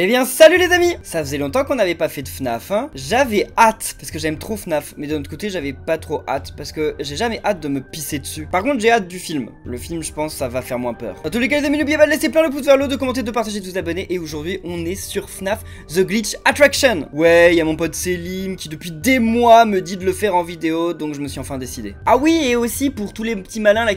Eh bien salut les amis! Ça faisait longtemps qu'on n'avait pas fait de FNAF hein. J'avais hâte parce que j'aime trop FNAF Mais d'un autre côté j'avais pas trop hâte Parce que j'ai jamais hâte de me pisser dessus. Par contre j'ai hâte du film. Le film je pense ça va faire moins peur. Dans tous les cas les amis n'oubliez pas de laisser plein le pouce vers le haut De commenter, de partager, de vous abonner. Et aujourd'hui on est sur FNAF The Glitch Attraction. Ouais il y a mon pote Selim Qui depuis des mois me dit de le faire en vidéo Donc je me suis enfin décidé. Ah oui et aussi pour tous les petits malins là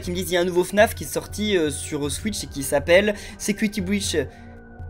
qui me disent Il y a un nouveau FNAF qui est sorti euh, sur Switch Et qui s'appelle Security Breach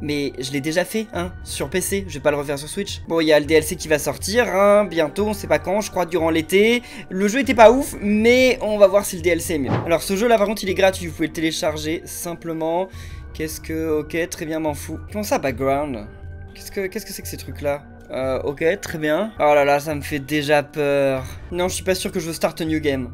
mais je l'ai déjà fait, hein, sur PC, je vais pas le refaire sur Switch. Bon, il y a le DLC qui va sortir, hein, bientôt, on sait pas quand, je crois durant l'été. Le jeu était pas ouf, mais on va voir si le DLC est mieux. Alors ce jeu là, par contre, il est gratuit, vous pouvez le télécharger simplement. Qu'est-ce que... Ok, très bien, m'en fous. Comment ça, background? Qu'est-ce que qu'est-ce que c'est que ces trucs là euh, ok, très bien. Oh là là, ça me fait déjà peur. Non, je suis pas sûr que je veux start a new game.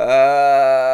Euh...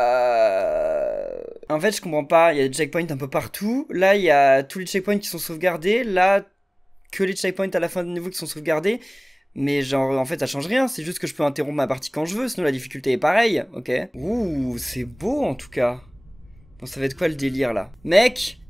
En fait, je comprends pas. Il y a des checkpoints un peu partout. Là, il y a tous les checkpoints qui sont sauvegardés. Là, que les checkpoints à la fin du niveau qui sont sauvegardés. Mais genre, en fait, ça change rien. C'est juste que je peux interrompre ma partie quand je veux. Sinon, la difficulté est pareille. Ok? Ouh, c'est beau en tout cas. Bon, ça va être quoi le délire là? Mec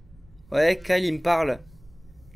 Ouais, Kyle, il me parle.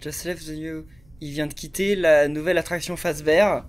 Just left the new... Il vient de quitter la nouvelle attraction face vert.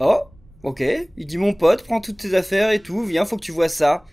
Oh, ok. Il dit mon pote, prends toutes tes affaires et tout. Viens, faut que tu vois ça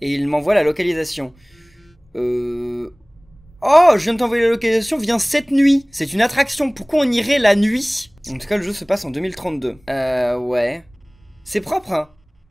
et il m'envoie la localisation. Euh... Oh, je viens de t'envoyer la localisation, viens cette nuit. C'est une attraction, pourquoi on irait la nuit? En tout cas, le jeu se passe en 2032. Euh, ouais. C'est propre, hein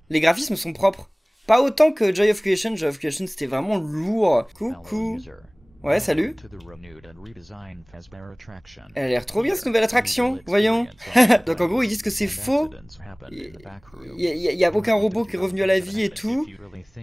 Les graphismes sont propres. Pas autant que Joy of Creation, Joy of Creation c'était vraiment lourd. Coucou. Ouais, salut. Elle a l'air trop bien cette nouvelle attraction, voyons. Donc en gros, ils disent que c'est faux. Il n'y a, aucun robot qui est revenu à la vie et tout.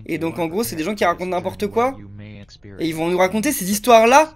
Et donc en gros, c'est des gens qui racontent n'importe quoi. Et ils vont nous raconter ces histoires-là.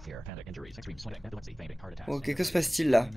Ok, que se passe-t-il là?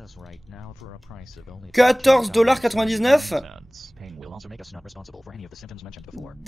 14,99$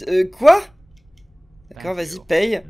euh, Quoi? D'accord, vas-y, paye.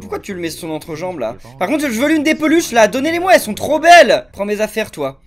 Pourquoi tu le mets sur son entrejambe là Par contre, je veux l'une des peluches là, donnez-les-moi, elles sont trop belles Prends mes affaires, toi.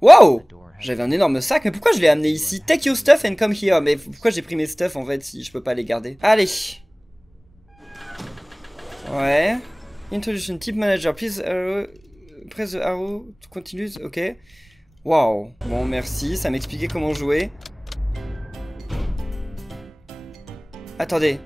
Waouh J'avais un énorme sac, mais pourquoi je l'ai amené ici? Take your stuff and come here. Mais pourquoi j'ai pris mes stuff en fait si je peux pas les garder? Allez. Ouais. Introduction type manager, please arrow, press the arrow to continue, ok. Waouh. Bon, merci, ça m'expliquait comment jouer. Attendez,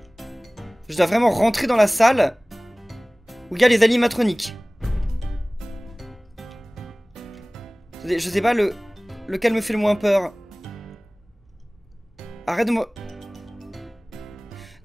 je dois vraiment rentrer dans la salle où il y a les animatroniques. Je sais pas le, lequel me fait le moins peur. Arrête de moi...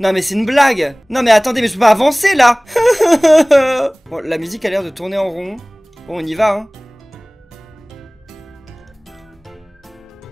Non mais c'est une blague Non mais attendez, mais je peux pas avancer là Bon, la musique a l'air de tourner en rond. Bon, on y va, hein.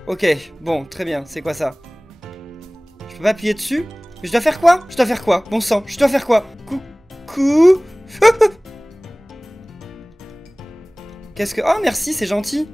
Ok, bon, très bien. C'est quoi ça? Je peux pas appuyer dessus? Je dois faire quoi? Je dois faire quoi? Bon sang, je dois faire quoi? Coucou Qu'est-ce que... Oh, merci, c'est gentil.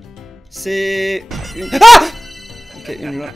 C'est... Ah Ok, une...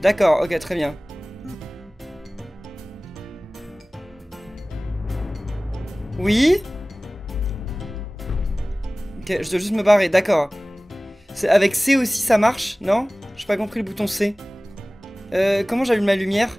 D'accord, ok, très bien. Oui Ok, je dois juste me barrer, d'accord. Avec C aussi ça marche, non? J'ai pas compris le bouton C. Euh, comment j'allume ma lumière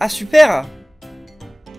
Ah, super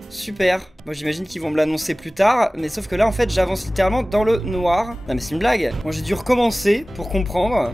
Super. Moi, j'imagine qu'ils vont me l'annoncer plus tard. Mais sauf que là, en fait, j'avance littéralement dans le noir. Non, mais c'est une blague. Bon, j'ai dû recommencer pour comprendre.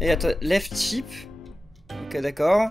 Et attends, left chip. Ok, d'accord.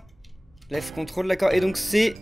Left control, d'accord. Et donc, c'est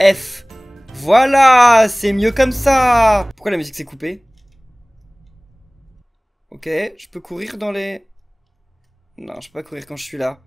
F. Voilà C'est mieux comme ça Pourquoi la musique s'est coupée? Ok, je peux courir dans les... Non, je peux pas courir quand je suis là.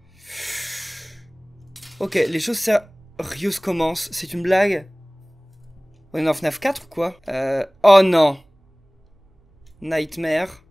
Ok, les choses sérieuses commencent. C'est une blague On est en FNAF 4 ou quoi? Euh... Oh non Nightmare.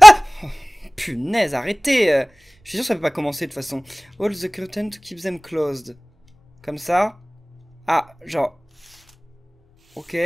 Ah oh, Punaise, arrêtez euh. Je suis sûr que ça peut pas commencer de toute façon. Hold the curtain to keep them closed. Comme ça. Ah, genre... Ok.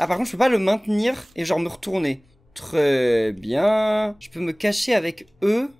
Ah, par contre, je peux pas le maintenir et genre me retourner. Très bien. Je peux me cacher avec eux.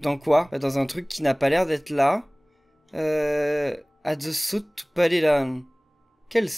Dans quoi? Bah, Dans un truc qui n'a pas l'air d'être là. Euh... At the suit là. Quelle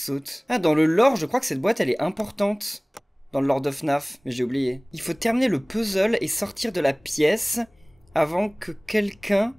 Ah, dans le lore, je crois que cette boîte, elle est importante. Dans le lore de FNAF, mais j'ai oublié. Il faut terminer le puzzle et sortir de la pièce avant que quelqu'un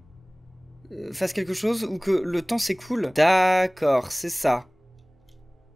euh, fasse quelque chose ou que le temps s'écoule. D'accord, c'est ça.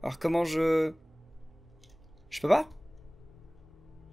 Alors comment je... Je peux pas?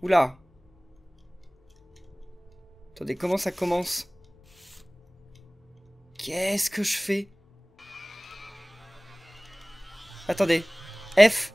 Oula Attendez, comment ça commence? Qu'est-ce que je fais? Attendez. F?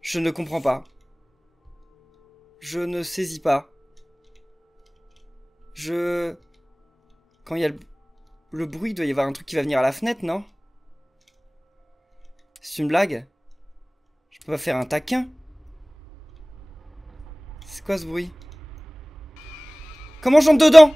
Je ne comprends pas. Je ne saisis pas. Je... Quand il y a le... bruit, il doit y avoir un truc qui va venir à la fenêtre, non? C'est une blague? Je peux pas faire un taquin? C'est quoi ce bruit Comment j'entre dedans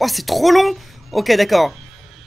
Oh, c'est trop long Ok, d'accord.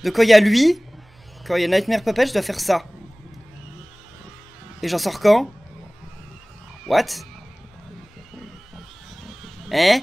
Donc quand il y a lui, quand il y a Nightmare Puppet, je dois faire ça. Et j'en sors quand What Hein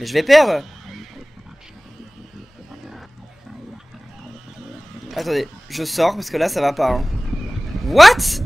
Mais je vais perdre Attendez, je sors parce que là ça va pas. Hein. What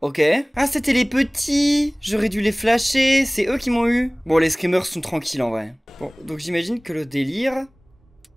Ok. Ah, c'était les petits J'aurais dû les flasher, c'est eux qui m'ont eu. Bon, les screamers sont tranquilles en vrai. Bon, donc j'imagine que le délire,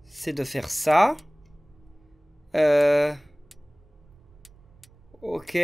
c'est de faire ça. Euh... Ok.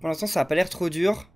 Pour l'instant, ça a pas l'air trop dur.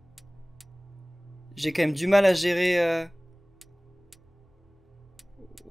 J'ai quand même du mal à gérer... Euh...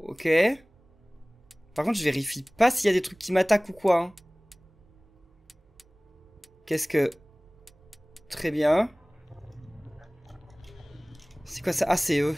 Ok. Par contre, je vérifie pas s'il y a des trucs qui m'attaquent ou quoi. Hein. Qu'est-ce que... Très bien. C'est quoi ça? Ah, c'est eux.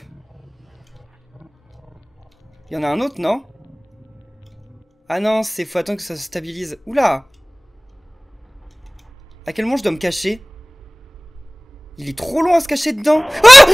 Il y en a un autre, non? Ah non, c'est... Faut attendre que ça se stabilise. Oula À quel moment je dois me cacher? Il est trop long à se cacher dedans Ah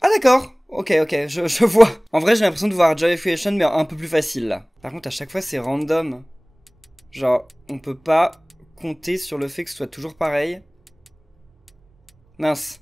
Ah d'accord Ok, ok, je, je, vois. En vrai, j'ai l'impression de voir Joy Creation, mais un peu plus facile. Par contre, à chaque fois, c'est random. Genre, on peut pas compter sur le fait que ce soit toujours pareil. Mince.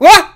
Ouah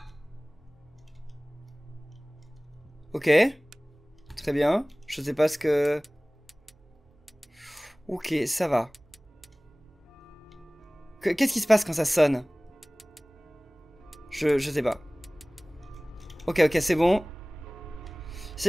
Ok. Très bien. Je sais pas ce que... Ok, ça va. Qu'est-ce qui se passe quand ça sonne? Je, je sais pas. Ok, ok, c'est bon.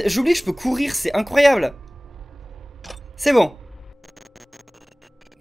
J'oublie que je peux courir, c'est incroyable c'est bon.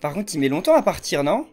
Par contre, il met longtemps à partir, non?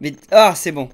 Mais... Ah, c'est bon.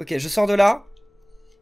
Ok, je sors de là.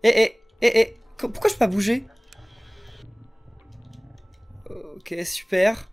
Eh, eh, eh, eh. Pourquoi je peux pas bouger? Ok, super.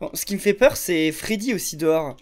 Bon, ce qui me fait peur, c'est Freddy aussi dehors.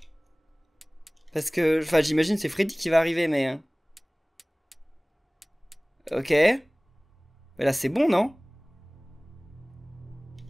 Parce que... Enfin, j'imagine c'est Freddy qui va arriver, mais... Hein. Ok. Mais là, c'est bon, non?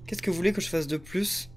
Qu'est-ce que vous voulez que je fasse de plus?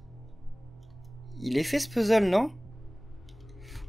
Il est fait ce puzzle, non?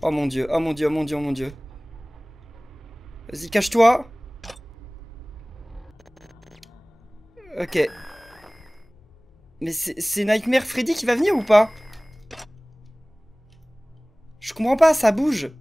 Oh mon dieu, oh mon dieu, oh mon dieu, oh mon dieu. Vas-y, cache-toi Ok. Mais c'est Nightmare Freddy qui va venir ou pas? Je comprends pas, ça bouge.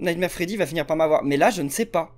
Nightmare Freddy va finir par m'avoir. Mais là, je ne sais pas.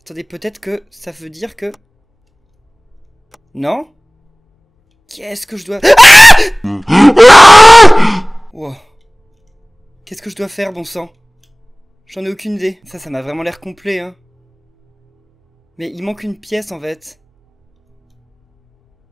Attendez, peut-être que ça veut dire que... Non? Qu'est-ce que je dois... Ah Qu'est-ce que je dois faire, bon sang? J'en ai aucune idée. Ça, ça m'a vraiment l'air complet, hein. Mais il manque une pièce, en fait.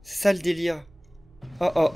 C'est ça, le délire. Oh, oh.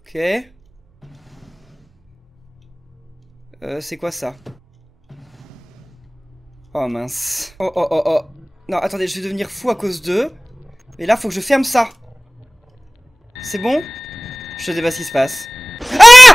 Ok. Euh, c'est quoi ça? Oh mince. Oh, oh, oh, oh. Non, attendez, je vais devenir fou à cause d'eux. Mais là, faut que je ferme ça. C'est bon? Je sais pas ce qui se passe. Ah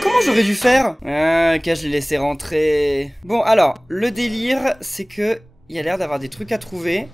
Comment j'aurais dû faire? Ah, ok, je l'ai laissé rentrer. Bon, alors, le délire, c'est que il y a l'air d'avoir des trucs à trouver.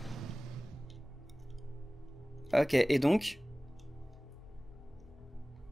Ok, et donc?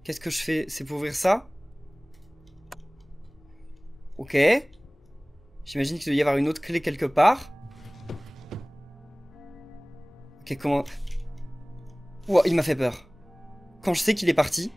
Qu'est-ce que je fais? C'est pour ouvrir ça? Ok. J'imagine qu'il doit y avoir une autre clé quelque part. Ok, comment... Ouah, il m'a fait peur. Quand je sais qu'il est parti.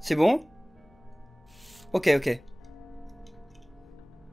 C'est bon? Ok, ok.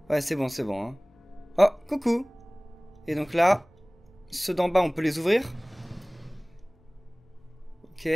Ouais, c'est bon, c'est bon. Hein. Oh, coucou Et donc là, ceux d'en bas, on peut les ouvrir? Ok.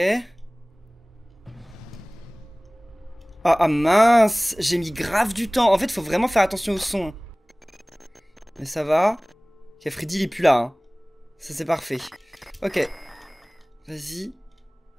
Ah, ah, mince J'ai mis grave du temps. En fait, faut vraiment faire attention au son. Mais ça va. Ok, Freddy, il est plus là. Hein. Ça, c'est parfait. Ok. Vas-y.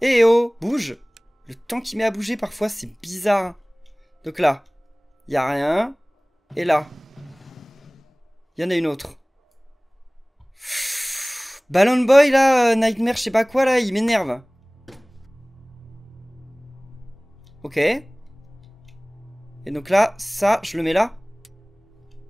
Eh oh Bouge Le temps qu'il met à bouger, parfois, c'est bizarre. Donc là, il a rien. Et là, il y en a une autre. Ballon Boy, là, euh, Nightmare, je sais pas quoi, là, il m'énerve. Ok. Et donc là, ça, je le mets là.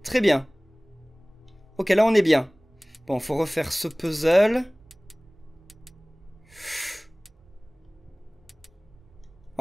Très bien. Ok, là, on est bien. Bon, faut refaire ce puzzle.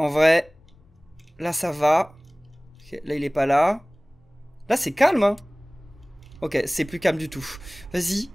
En vrai, là, ça va. là, il est pas là. Là, c'est calme, hein. Ok, c'est plus calme du tout. Vas-y.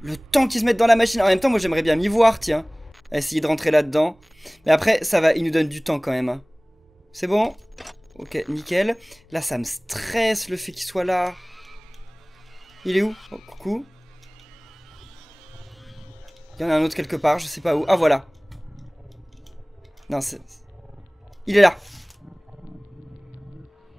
Le temps qu'ils se mettent dans la machine. En même temps, moi, j'aimerais bien m'y voir, tiens. Essayer de rentrer là-dedans. Mais après, ça va, il nous donne du temps quand même. Hein. C'est bon? Ok, nickel. Là, ça me stresse le fait qu'il soit là. Il est où? Oh, coucou. Il y en a un autre quelque part, je sais pas où. Ah, voilà. Non, c'est... Il est là.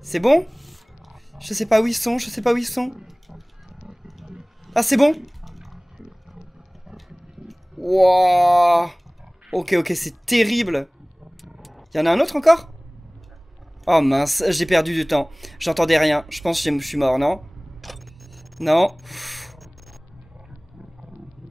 C'est bon? Je sais pas où ils sont, je sais pas où ils sont. Ah, c'est bon? Wouah Ok, ok, c'est terrible. Il y en a un autre encore? Oh mince, j'ai perdu du temps. J'entendais rien. Je pense que je suis mort, non? Non.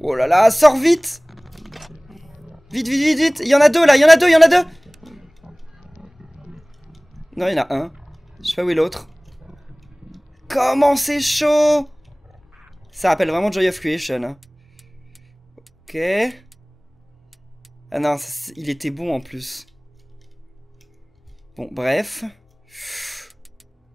Oh là là, sors vite Vite, vite, vite, vite Il y en a deux là, il y en a deux, il y en a deux Non, il y en a un. Je sais pas où est l'autre. Comment c'est chaud Ça rappelle vraiment Joy of Creation. Hein. Ok. Ah non, il était bon en plus. Bon, bref.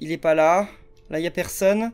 Il est pas là. Là, il y a personne.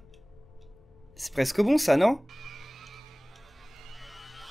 C'est presque bon, ça, non?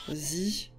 Vas-y.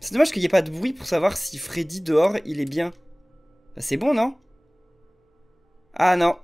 C'est dommage qu'il n'y ait pas de bruit pour savoir si Freddy dehors, il est bien. Bah, c'est bon, non? Ah, non.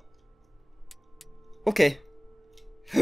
Ok.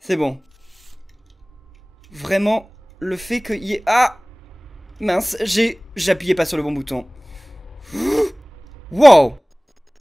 C'est bon. Vraiment, le fait qu'il y ait... Ah Mince, j'ai... J'appuyais pas sur le bon bouton. Wow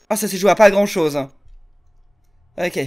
Ah, ça s'est joué à pas grand-chose. Hein. Ok.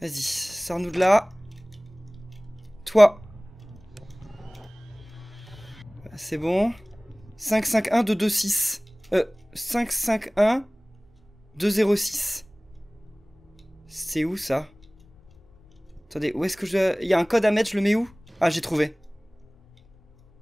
Vas-y, sors-nous de là. Toi. C'est bon. 5, 5, 1, 2, 2, 6. Euh, 5, 5, 1, 2, 0, 6. C'est où, ça? Attendez, où est-ce que je... Il y a un code à mettre, je le mets où? Ah, j'ai trouvé.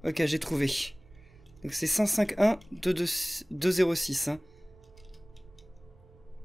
Ok, j'ai trouvé. Donc c'est 105.1 206. Hein.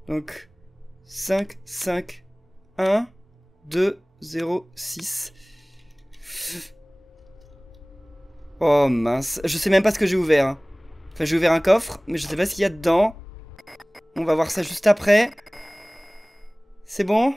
Donc 5, 5, 1, 2, 0, 6. Oh mince, je sais même pas ce que j'ai ouvert. Hein. Enfin, j'ai ouvert un coffre, mais je sais pas ce qu'il y a dedans. On va voir ça juste après. C'est bon?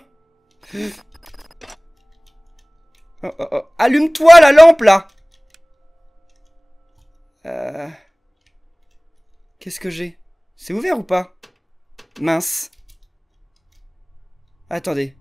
Oh, oh, oh. Allume-toi la lampe là euh... Qu'est-ce que j'ai? C'est ouvert ou pas? Mince. Attendez.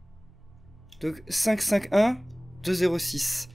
Donc 551 206.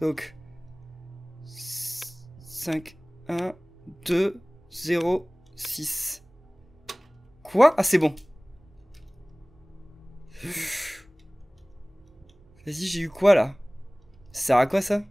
Donc 5 1 2 0 6. Quoi? Ah c'est bon. Vas-y, j'ai eu quoi là? Ça sert à quoi ça?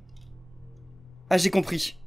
Ah, j'ai compris.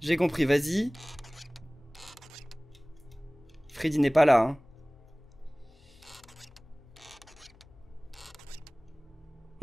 J'ai compris, vas-y. Freddy n'est pas là. Hein.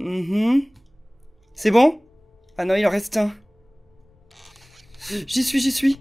Mhm. C'est bon? Ah non, il en reste un. J'y suis, j'y suis.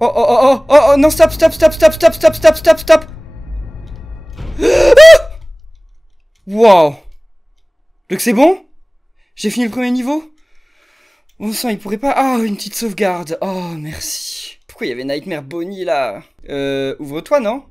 Oh, oh, oh, oh, oh, oh, non, stop, stop, stop, stop, stop, stop, stop, stop, stop. Wow Donc c'est bon? J'ai fini le premier niveau? Bon sang, il pourrait pas... Ah, une petite sauvegarde. Oh, merci. Pourquoi il y avait Nightmare Bonnie, là? Euh, ouvre-toi, non?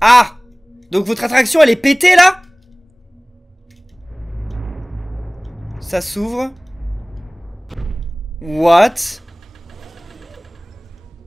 Ah Donc votre attraction, elle est pétée, là? Ça s'ouvre. What?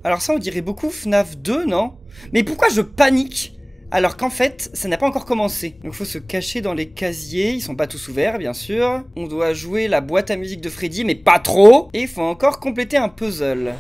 Alors ça, on dirait beaucoup FNAF 2, non? Mais pourquoi je panique? Alors qu'en fait, ça n'a pas encore commencé. Donc faut se cacher dans les casiers, ils sont pas tous ouverts bien sûr. On doit jouer la boîte à musique de Freddy, mais pas trop. Et il faut encore compléter un puzzle.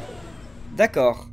D'accord.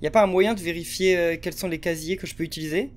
Y a pas un moyen de vérifier euh, quels sont les casiers que je peux utiliser?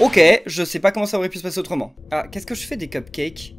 Ok, je sais pas comment ça aurait pu se passer autrement. Ah, qu'est-ce que je fais des cupcakes?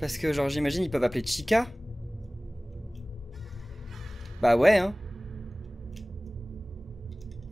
Parce que, genre, j'imagine, ils peuvent appeler Chica Bah ouais, hein.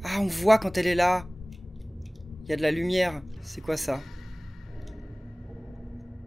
Ah, on voit quand elle est là. Il y a de la lumière. C'est quoi ça?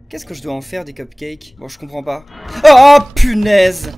Qu'est-ce que je dois en faire des cupcakes? Bon, je comprends pas. Oh, punaise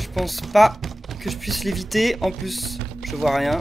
Je pense pas que je puisse l'éviter. En plus, je vois rien.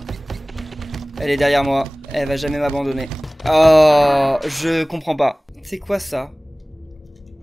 Elle est derrière moi. Elle va jamais m'abandonner. Oh, je comprends pas. C'est quoi ça?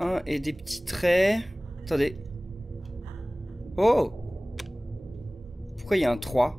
Un et des petits traits. Attendez. Oh Pourquoi il y a un 3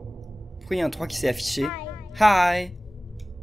Pourquoi il y a un 3 qui s'est affiché? Hi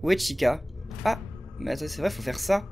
Où est Chica? Ah Mais attends, c'est vrai, faut faire ça.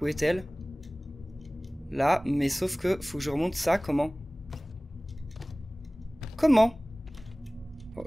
Où est-elle? Là, mais sauf que faut que je remonte ça, comment? Comment?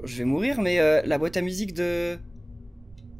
Je vais mourir, mais euh, la boîte à musique de...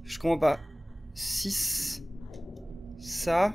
Je comprends pas. 6... Ça...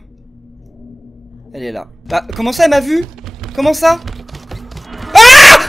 Elle est là. Bah, comment ça, elle m'a vu? Comment ça? Ah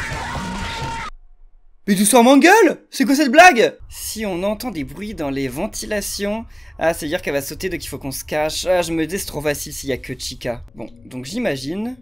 Mais doucement m'engueule C'est quoi cette blague? Si on entend des bruits dans les ventilations... Ah, c'est dire qu'elle va sauter, donc il faut qu'on se cache. Ah, je me dis, c'est trop facile s'il y a que Chica. Bon, donc j'imagine...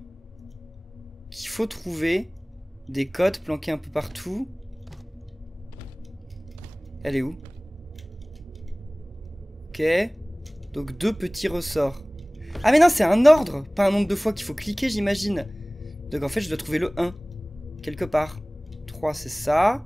qu'il faut trouver des codes planqués un peu partout. Elle est où? Ok. Donc deux petits ressorts. Ah mais non, c'est un ordre Pas un nombre de fois qu'il faut cliquer, j'imagine. Donc en fait, je dois trouver le 1. Quelque part. 3, c'est ça.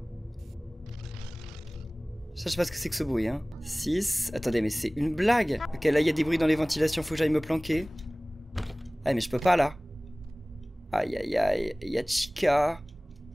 Ça, je sais pas ce que c'est que ce bruit, hein. 6. Attendez, mais c'est une blague. Ok, là, il y a des bruits dans les ventilations, faut que j'aille me planquer. Ah, mais je peux pas, là. Aïe, aïe, aïe. Il y Chica.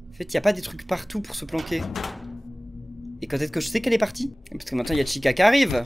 En fait, il pas des trucs partout pour se planquer. Et quand est-ce que je sais qu'elle est partie? Parce que maintenant, il y Chica qui arrive.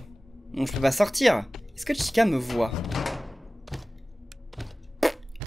Donc, je peux pas sortir. Est-ce que Chica me voit?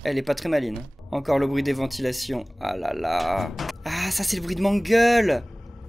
Elle est pas très maline. Encore le bruit des ventilations. Ah là là. Ah, ça, c'est le bruit de mon gueule.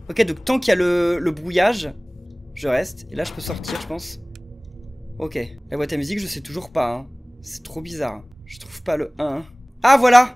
Ok, donc tant qu'il y a le, brouillage, je reste. Et là, je peux sortir, je pense. Ok. La boîte à musique, je sais toujours pas. Hein. C'est trop bizarre. Je trouve pas le 1. Ah, voilà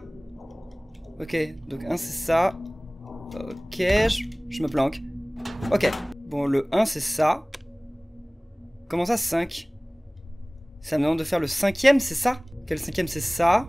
Ok, donc 1 c'est ça. Ok, je, me planque. Ok. Bon, le 1 c'est ça. Comment ça 5 Ça me demande de faire le cinquième, c'est ça? Quel cinquième c'est ça?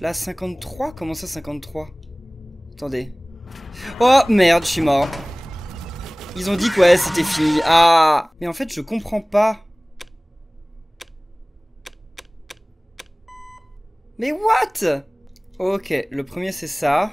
Là 53 Comment ça 53 Attendez. Oh merde, je suis mort. Ils ont dit que ouais, c'était fini. Ah Mais en fait, je comprends pas. Mais what? Ok, le premier c'est ça.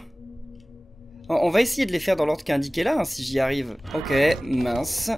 On va essayer de les faire dans l'ordre qui est indiqué là, hein, si j'y arrive. Ok, mince.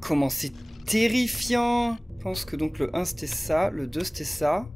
Comment c'est terrifiant Je pense que donc le 1 c'était ça, le 2 c'était ça.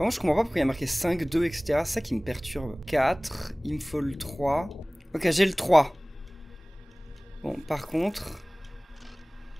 Vraiment, je comprends pas pourquoi il y a marqué 5, 2, etc. C'est ça qui me perturbe. 4, il me faut le 3. Ok, j'ai le 3. Bon, par contre,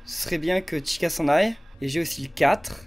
ce serait bien que Chica s'en aille. Et j'ai aussi le 4.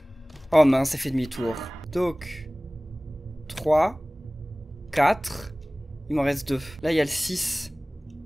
Oh mince, ça fait demi-tour. Donc, 3, 4. Il m'en reste 2. Là, il y a le 6.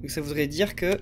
Donc ça voudrait dire que...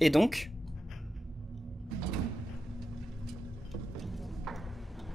Et donc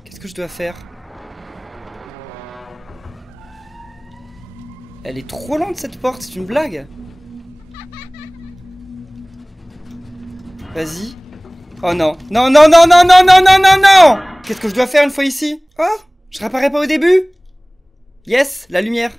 Qu'est-ce que je dois faire? Elle est trop lente cette porte, c'est une blague Vas-y. Oh non. Non, non, non, non, non, non, non, non, non Qu'est-ce que je dois faire une fois ici? Oh je réapparais pas au début? Yes, la lumière.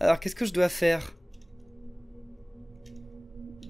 Alors, qu'est-ce que je dois faire?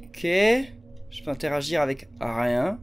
Ok. Je peux interagir avec rien.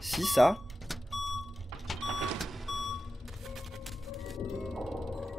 Si, ça.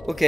Ok.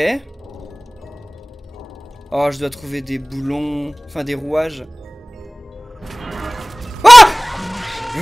Oh, je dois trouver des boulons. Enfin, des rouages. Ah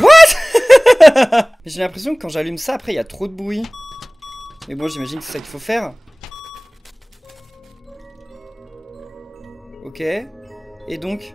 What? J'ai l'impression que quand j'allume ça, après, il y a trop de bruit. Mais bon, j'imagine que c'est ça qu'il faut faire. Ok. Et donc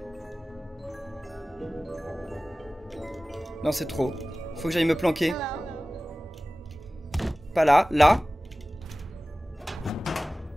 Non, c'est trop. Faut que j'aille me planquer. Pas là, là.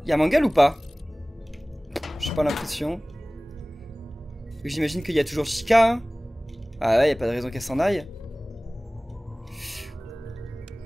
Y'a Mangal ou pas? J'ai pas l'impression. J'imagine qu'il y a toujours Chica. Ah ouais, y a pas de raison qu'elle s'en aille.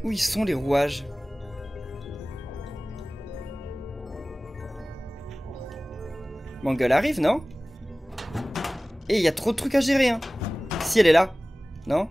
Où ils sont les rouages? Mangal arrive, non Et il y a trop de trucs à gérer, hein. Si elle est là. Non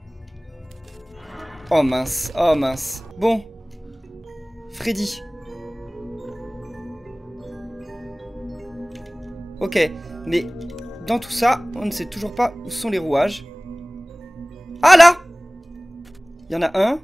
Oh mince, oh mince. Bon. Freddy. Ok, mais dans tout ça, on ne sait toujours pas où sont les rouages. Ah là Il y en a un.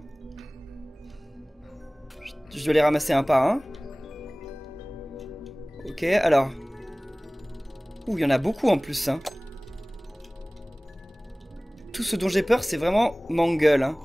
Je dois les ramasser un par un. Ok, alors. Ouh, il y en a beaucoup en plus. Hein. Tout ce dont j'ai peur, c'est vraiment Mangle. Hein.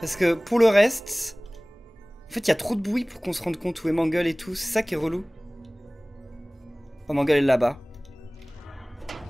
Parce que pour le reste... En fait, il y a trop de bruit pour qu'on se rende compte où est Mangle et tout. C'est ça qui est relou. Oh, Mangle est là-bas.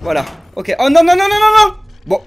Voilà. Ok. Oh non, non, non, non, non, non Bon.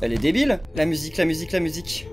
Elle est débile. La musique, la musique, la musique.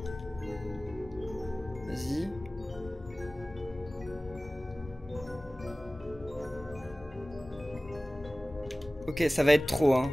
Ok, ça va être trop, hein.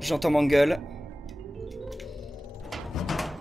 J'entends Mangle.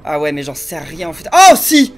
Ah ouais, mais j'en sais rien en fait. Oh, si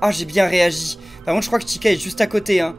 Ah, j'ai bien réagi. Par contre, je crois que Chica est juste à côté, hein.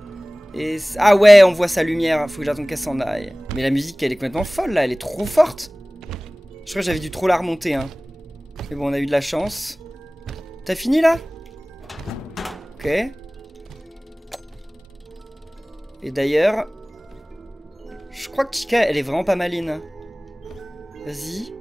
Et ah ouais, on voit sa lumière. Faut que j'attende qu'elle s'en aille. Mais la musique, elle est complètement folle, là. Elle est trop forte. Je crois que j'avais dû trop la remonter, hein. Mais bon, on a eu de la chance. T'as fini, là? Ok. Et d'ailleurs... Je crois que Chica, elle est vraiment pas maline. Vas-y.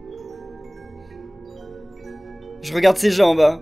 Je regarde ses jambes. Hein.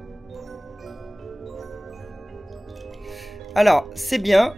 Alors, c'est bien.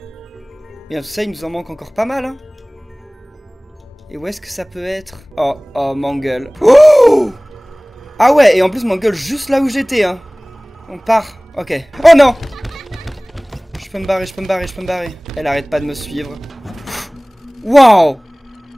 Bien, tout ça, il nous en manque encore pas mal. Hein. Et où est-ce que ça peut être? Oh, oh, Mangle. Oh ah ouais, et en plus, Mangle juste là où j'étais. Hein. On part. Ok. Oh non Je peux me barrer, je peux me barrer, je peux me barrer. Elle arrête pas de me suivre. Waouh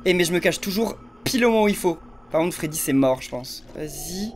Et mais je me cache toujours pile au moment où il faut. Par contre, Freddy, c'est mort, je pense. Vas-y.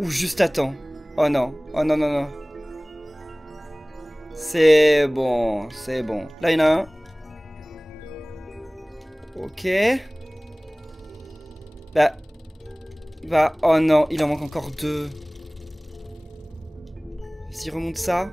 Ou juste attends. Oh non. Oh non, non, non. C'est bon. C'est bon. Là, il y en a un. Ok. Bah. Bah. Oh non. Il en manque encore deux. S'il remonte ça.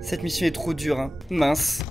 Cette mission est trop dure, hein. Mince.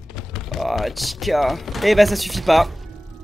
Oh, chica. Eh bah, ça suffit pas.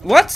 What?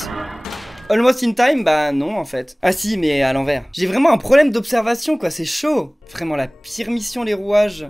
Almost in time? Bah non en fait. Ah si, mais à l'envers. J'ai vraiment un problème d'observation quoi, c'est chaud. Vraiment la pire mission les rouages.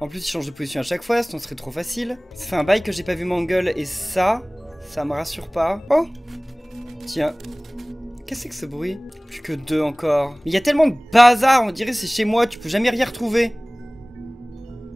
En plus, il change de position à chaque fois, sinon ce serait trop facile. Ça fait un bail que j'ai pas vu Mangle et ça, ça me rassure pas. Oh Tiens. Qu'est-ce que c'est que ce bruit? Plus que deux encore. Mais il y a tellement de bazar, on dirait c'est chez moi, tu peux jamais rien retrouver.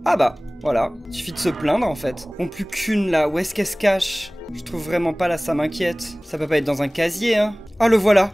Ah bah, voilà. Il suffit de se plaindre en fait. Bon, plus qu'une là, où est-ce qu'elle se cache? Je trouve vraiment pas là, ça m'inquiète. Ça peut pas être dans un casier, hein. Ah, le voilà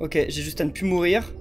Ok, j'ai juste à ne plus mourir.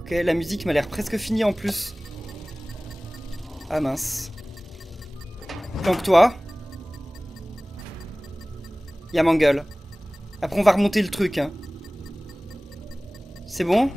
Ok, la musique m'a l'air presque finie en plus. Ah mince. Planque-toi. Y'a Mangle. Après, on va remonter le truc, hein. C'est bon?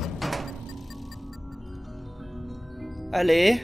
Allez.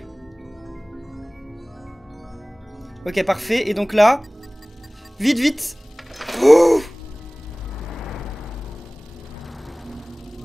Ok, parfait. Et donc là... Vite, vite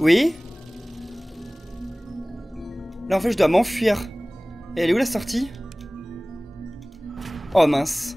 Oui Là, en fait, je dois m'enfuir. Et elle est où la sortie? Oh, mince.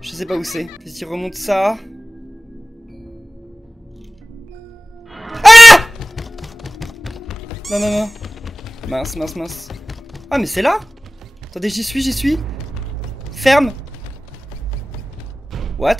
Je sais pas où c'est. Vas-y, remonte ça. Ah Non, non, non. Mince, mince, mince. Ah, mais c'est là Attendez, j'y suis, j'y suis. Ferme What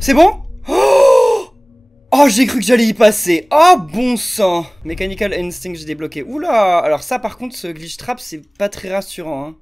C'est bon Oh, j'ai cru que j'allais y passer. Oh, bon sang. Mechanical Instinct, j'ai débloqué. Oula Alors ça, par contre, ce glitch trap, c'est pas très rassurant. Hein.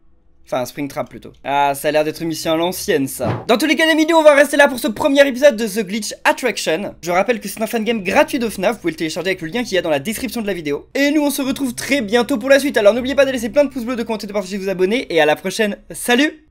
Enfin, Springtrap plutôt. Ah, ça a l'air d'être une mission à l'ancienne, ça. Dans tous les cas, les milieux, on va rester là pour ce premier épisode de The Glitch Attraction. Je rappelle que c'est un fan game gratuit de FNAF, vous pouvez le télécharger avec le lien qu'il y a dans la description de la vidéo. Et nous, on se retrouve très bientôt pour la suite. Alors n'oubliez pas de laisser plein de pouces bleus, de commenter, de partager, de vous abonner. Et à la prochaine. Salut